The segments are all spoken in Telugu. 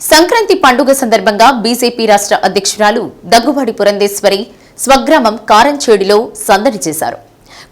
సంక్రాంతి పండుగ సందర్భంగా బీజేపీ రాష్ట్ర అధ్యక్షురాలు దగ్గుబాటి పురంధేశ్వరి స్వగ్రామం కారంచేడిలో సందడి చేశారు.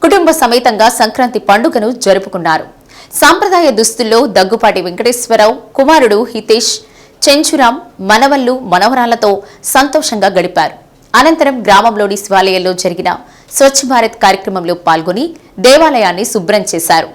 కుటుంబ సమేతంగా సంక్రాంతి పండుగను జరుపుకున్నారు. సాంప్రదాయ దుస్తుల్లో దగ్గుపాటి వెంకటేశ్వరరావు కుమారుడు హితేష్ చెంచురాం మనవళ్ళు మనవరాలతో సంతోషంగా గడిపారు. అనంతరం గ్రామంలోని శివాలయంలో జరిగిన స్వచ్ఛ భారత్ కార్యక్రమంలో పాల్గొని దేవాలయాన్ని శుభ్రం చేశారు.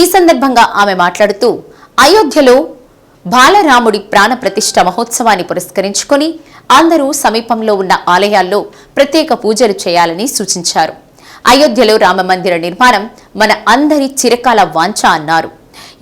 ఈ సందర్భంగా ఆమె మాట్లాడుతూ అయోధ్యలో బాలరాముడి ప్రాణప్రతిష్ఠ మహోత్సవాన్ని పురస్కరించుకొని అందరూ సమీపంలో ఉన్న ఆలయాల్లో ప్రత్యేక పూజలు చేయాలని సూచించారు. అయోధ్యలో రామమందిర నిర్మాణం మన అందరి చిరకాల వాంఛ అన్నారు.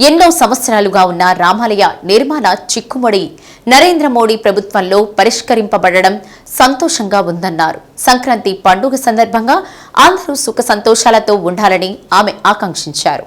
ఎన్నో సంవత్సరాలుగా ఉన్న రామాలయ నిర్మాణ చిక్కుముడి నరేంద్ర మోడీ ప్రభుత్వంలో పరిష్కరింపబడడం సంతోషంగా ఉందన్నారు. సంక్రాంతి పండుగ సందర్భంగా అందరూ సుఖ సంతోషాలతో ఉండాలని ఆమె ఆకాంక్షించారు.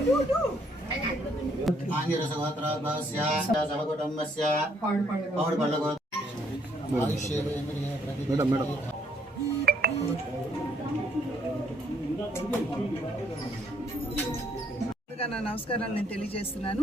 Do, do. ఆంగిరసగోత్రోద్భవస్య సవకుటుంబస్య పౌడి పళ్ళగో మేడం మేడం నా నమస్కారాలు నేను తెలియజేస్తున్నాను.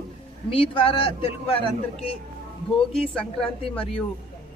మీ ద్వారా తెలుగు వారందరికీ భోగి సంక్రాంతి మరియు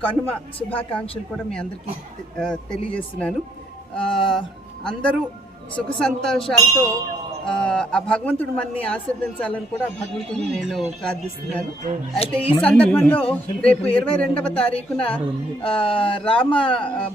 కనుమ శుభాకాంక్షలు కూడా మీ అందరికీ తెలియజేస్తున్నాను. అందరూ సుఖ సంతోషాలతో ఆ, భగవంతుడు మనని ఆశీర్వదించాలని కూడా భగవంతుడిని నేను ప్రార్థిస్తున్నాను. అయితే ఈ సందర్భంలో రేపు ఇరవై రెండవ తారీఖున రామ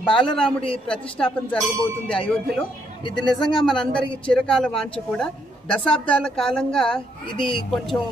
బాలరాముడి ప్రతిష్టాపన జరగబోతుంది అయోధ్యలో. ఇది నిజంగా మనందరికీ చిరకాల వాంఛ కూడా. దశాబ్దాల కాలంగా ఇది కొంచెం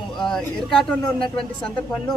ఇరకాటంలో ఉన్నటువంటి సందర్భంలో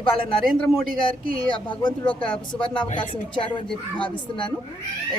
ఇవాళ నరేంద్ర మోడీ గారికి ఆ భగవంతుడు ఒక సువర్ణావకాశం ఇచ్చారు అని చెప్పి భావిస్తున్నాను.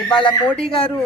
ఇవాళ మోడీ గారు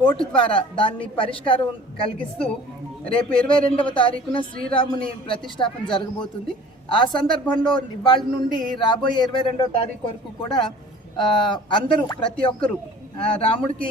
కోర్టు ద్వారా దాన్ని పరిష్కారం కలిగిస్తూ రేపు ఇరవై రెండవ తారీఖున శ్రీరాముని ప్రతిష్టాపన జరగబోతుంది. ఆ సందర్భంలో ఇవాళ నుండి రాబోయే ఇరవై రెండవ తారీఖు వరకు కూడా అందరూ ప్రతి ఒక్కరూ రాముడికి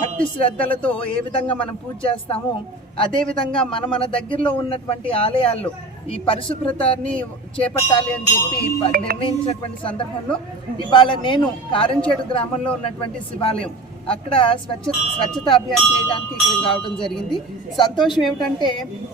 భక్తి శ్రద్ధలతో ఏ విధంగా మనం పూజ చేస్తామో అదే విధంగా మన మన దగ్గరలో ఉన్నటువంటి ఆలయాల్లో ఈ పరిశుభ్రతని చేపట్టాలి అని చెప్పి నిర్ణయించినటువంటి సందర్భంలో ఇవాళ నేను కారంచేడు గ్రామంలో ఉన్నటువంటి శివాలయం. అక్కడ స్వచ్ఛ స్వచ్ఛత అభియాన్ చేయడానికి ఇక్కడికి రావడం జరిగింది. సంతోషం ఏమిటంటే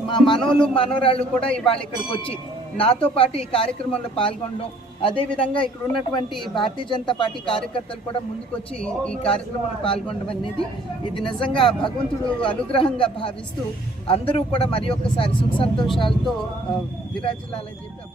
మా మనవలు మనవరాళ్ళు కూడా ఇవాళ ఇక్కడికి వచ్చి నాతో పాటు ఈ కార్యక్రమంలో పాల్గొనడం అదేవిధంగా ఇక్కడ ఉన్నటువంటి భారతీయ జనతా పార్టీ కార్యకర్తలు కూడా ముందుకొచ్చి ఈ కార్యక్రమంలో పాల్గొనడం అనేది ఇది నిజంగా భగవంతుడు అనుగ్రహంగా భావిస్తూ అందరూ కూడా మరి ఒక్కసారి సుఖ సంతోషాలతో ఆ, విరాజిల్లాలని చెప్పి